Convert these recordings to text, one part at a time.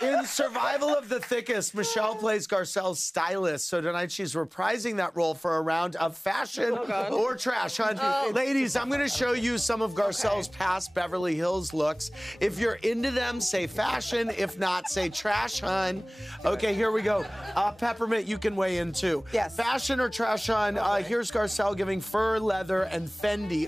In Survival of the Thickest, Michelle plays Garcelle's stylist. So tonight she's reprising that role for a round of fashion or trash hunt. Ladies, I'm going to show you some of Garcelle's past Beverly Hills looks. If you're into them, say fashion. If not, say trash hun. Okay, here we go. Uh, Peppermint, you can weigh in too. Yes. Fashion or trash hun? Uh, here's Garcelle giving fur, leather, and Fendi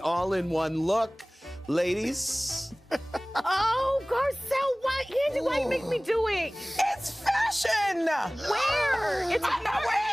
all in one look. Ladies. Oh, Garcelle, why, Angie, why you make me do it? It's fashion. Where? It's Where?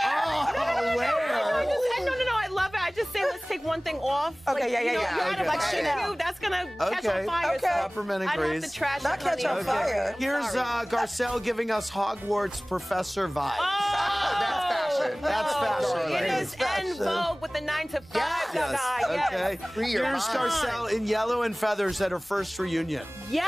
Oh, I where? just, I, no, no, no. I love it. I just say let's take one thing off. Okay, yeah, yeah, you know, yeah. You're out of Okay. like Chanel. cute. That's gonna catch on fire. Okay. So Peppermint I'd have to trash Not it, catch honey. on I'm fire. I'm Here's sorry. uh, Garcelle giving us Hogwarts professor vibes. Oh, That's fashion. That's fashion. It right? is en vogue with the nine to five Yes. guy. Okay. Yes. Free your Here's mind. Garcelle in yellow and feathers at her first reunion. Yes.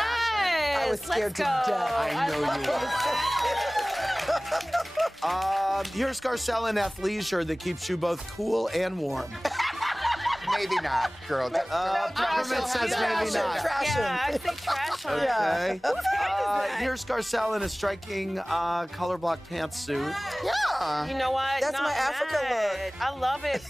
I was scared Let's to go. death. I know love you this. Um, here's Garcelle in athleisure that keeps you both cool and warm. Maybe not, girl. Just- Uh, Peppermint says maybe not. Trash Yeah, I him. say trash on Okay. Whose hand is Uh, here's Garcelle in a striking uh, color block pantsuit. yeah. You know what? That's Not my Africa mad. I love it.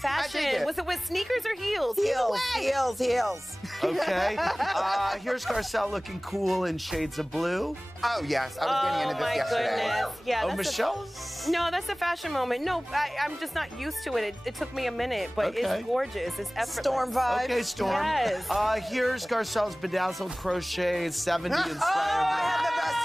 Fashion. it. Was it with sneakers or heels? Heels, heels, heels. Okay. Uh, here's Garcelle looking cool in shades of blue. Oh, yes. I was getting Oh into my this yesterday. goodness. Yeah. Oh, that's a- Michelle's. no, that's a fashion moment. No, I, I'm just not used to it. It, it took me a minute, but Okay. it's gorgeous. It's effortless. Storm vibe. Okay, Storm. Yes. Uh, here's Garcelle's bedazzled crochet 70 inspired. Oh, I had the best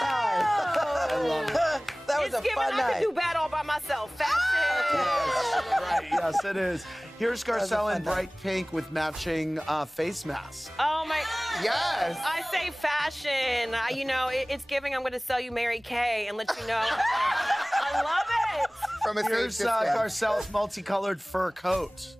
time. I love it. that was It's a given fun I night. could do bad all by myself. Fashion. right, yes, it is. Here's Garcelle in night. bright pink with matching uh, face mask. Oh my. Yes. I say fashion. I, you know, it, it's giving. I'm going to sell you Mary Kay and let you know. I love it. From a safe Here's uh. Garcelle's multicolored fur coat.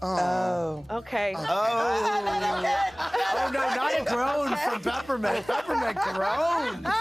Oh. Okay. Oh. oh no, not a groan from Peppermint. Peppermint groan.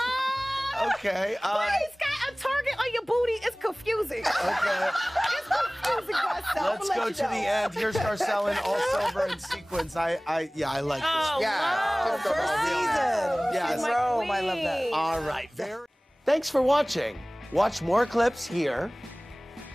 Okay. Uh, Why it's got a target on your booty? It's confusing. okay. It's confusing, myself. Let's go to the end. Here's Garcelle in all silver and sequins. I, I, yeah, I like this. Oh, Yeah. wow. First all season. Yes. She's Rome. I love that. All right. Very. Thanks for watching. Watch more clips here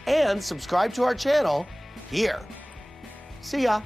and subscribe to our channel here. See ya.